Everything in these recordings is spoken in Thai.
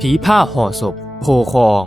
ผีผ้าห่อศพ โพคอง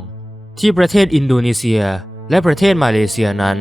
ที่ประเทศอินโดนีเซียและประเทศมาเลเซียนั้น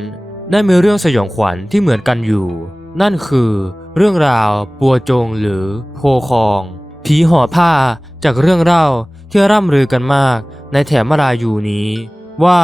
ได้มีเรื่องสยองขวัญที่เหมือนกันอยู่ นั่นคือเรื่องราวปัวจงหรือโพคอง ผีห่อผ้าจากเรื่องเล่าที่ร่ำลือกันมากในแถบมาลายูนี้ ว่า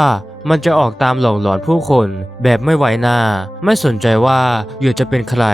มันจะออกตามหลอกหลอนผู้คนแบบไม่ไหวหน้า ไม่สนใจว่าเหยื่อจะเป็นใคร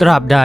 ตราบใด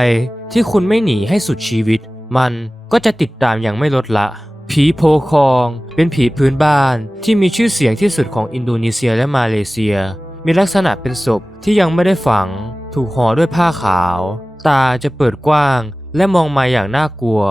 ที่คุณไม่หนีให้สุดชีวิต มันก็จะติดตามอย่างไม่ลดละ ผีโพคอง เป็นผีพื้นบ้านที่มีชื่อเสียงที่สุดของอินโดนีเซียและมาเลเซีย มีลักษณะเป็นศพที่ยังไม่ได้ฝัง ถูกห่อด้วยผ้าขาว ตาจะเปิดกว้างและมองมาอย่างน่ากลัว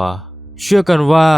เชื่อกันว่า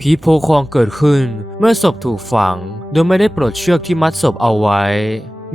ผีโพคองเกิดขึ้นเมื่อศพถูกฝัง โดยไม่ได้ปลดเชือกที่มัดศพเอาไว้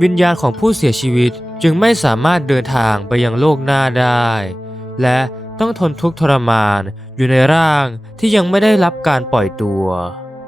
วิญญาณของผู้เสียชีวิตจึงไม่สามารถเดินทางไปยังโลกหน้าได้ และ ต้องทนทุกข์ทรมานอยู่ในร่างที่ยังไม่ได้รับการปล่อยตัว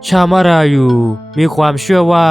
ชาวมารายูมีความเชื่อว่า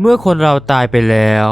เมื่อคนเราตายไปแล้ว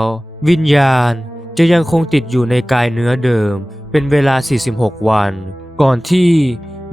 วิญญาณจะยังคงติดอยู่ในกายเนื้อเดิม เป็นเวลา 46 วัน ก่อนที่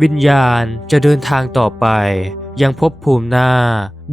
วิญญาณจะเดินทางต่อไป ยังภพภูมิหน้า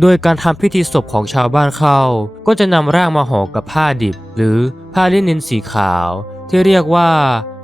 โดยการทำพิธีศพของชาวบ้านเข้า ก็จะนำร่างมาห่อกับผ้าดิบ หรือผ้าลินินสีขาว ที่เรียกว่า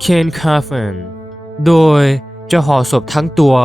เคนคาเฟ n โดยจะห่อศพทั้งตัว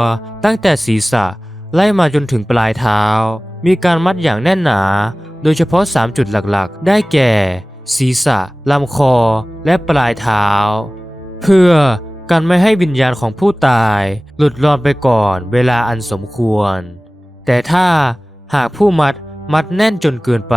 ตั้งแต่ศีรษะไล่มาจนถึงปลายเท้า มีการมัดอย่างแน่นหนา โดยเฉพาะ 3 จุดหลักๆ ได้แก่ ศีรษะลำคอและปลายเท้า เพื่อกันไม่ให้วิญญาณของผู้ตาย หลุดรอดไปก่อนเวลาอันสมควร แต่ถ้าหากผู้มัดมัดแน่นจนเกินไป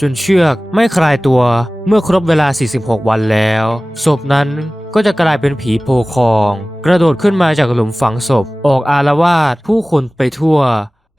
จนเชือกไม่คลายตัวเมื่อครบเวลา 46 วันแล้ว ศพนั้น ก็จะกลายเป็นผีโพคอง กระโดดขึ้นมาจากหลุมฝังศพ ออกอารวาสผู้คนไปทั่ว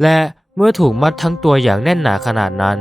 และเมื่อถูกมัดทั้งตัวอย่างแน่นหนาขนาดนั้น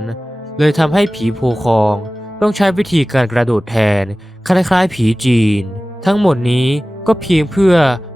เลยทำให้ผีโพคอง ต้องใช้วิธีการกระโดดแทน คล้ายๆผีจีน ทั้งหมดนี้ก็เพียงเพื่อ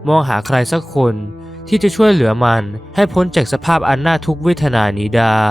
มองหาใครสักคนที่จะช่วยเหลือมันให้พ้นจากสภาพอันน่าทุกข์เวทนานี้ได้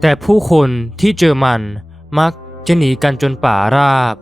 แต่ผู้คนที่เจอมันมักจะหนีกันจนป่าราบ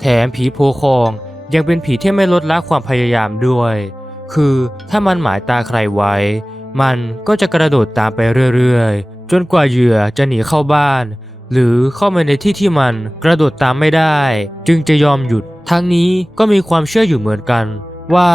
แถมผีโพคอง ยังเป็นผีที่ไม่ลดละความพยายามด้วย คือถ้ามันหมายตาใครไว้ มันก็จะกระโดดตามไปเรื่อยๆ จนกว่าเหยื่อจะหนีเข้าบ้าน หรือเข้ามาในที่ที่มันกระโดดตามไม่ได้ จึงจะยอมหยุด ทั้งนี้ก็มีความเชื่ออยู่เหมือนกัน ว่า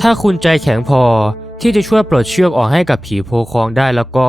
ถ้าคุณใจแข็งพอที่จะช่วยปลดเชือกออกให้กับผีโพคองได้แล้วก็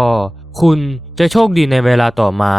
คุณจะโชคดีในเวลาต่อมา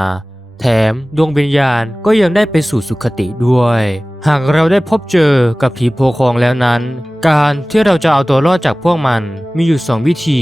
แถมดวงวิญญาณก็ยังได้ไปสู่สุคติด้วย หากเราได้พบเจอกับผีโพคองแล้วนั้น การที่เราจะเอาตัวรอดจากพวกมันมีอยู่สองวิธี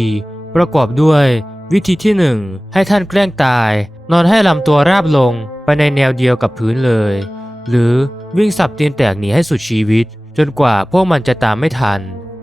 ประกอบด้วย วิธีที่หนึ่งให้ท่านแกล้งตาย นอนให้ลำตัวราบลงไปในแนวเดียวกับพื้นเลย หรือวิ่งสับตีนแตกหนีให้สุดชีวิต จนกว่าพวกมันจะตามไม่ทัน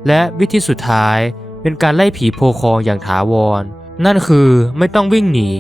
และวิธีสุดท้ายเป็นการไล่ผีโพคองอย่างถาวร นั่นคือไม่ต้องวิ่งหนี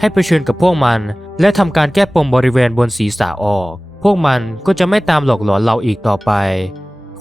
ให้ไปเชิญกับพวกมัน และทำการแก้ปมบริเวณบนศีรษะออก พวกมันก็จะไม่ตามหลอกหลอนเราอีกต่อไป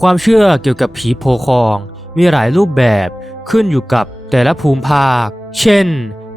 ความเชื่อเกี่ยวกับผีโพคองมีหลายรูปแบบขึ้นอยู่กับแต่ละภูมิภาค เช่น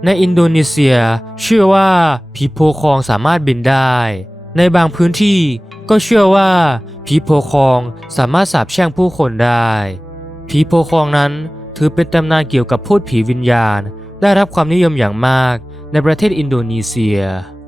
ในอินโดนีเซีย เชื่อว่าผีโพคองสามารถบินได้ ในบางพื้นที่ก็เชื่อว่าผีโพคองสามารถสาบแช่งผู้คนได้ ผีโพคองนั้นถือเป็นตำนานเกี่ยวกับพูดผีวิญญาณ ได้รับความนิยมอย่างมากในประเทศอินโดนีเซีย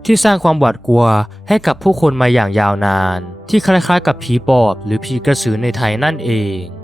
ที่สร้างความหวาดกลัวให้กับผู้คนมาอย่างยาวนาน ที่คล้ายๆกับผีปอบหรือผีกระสือในไทยนั่นเอง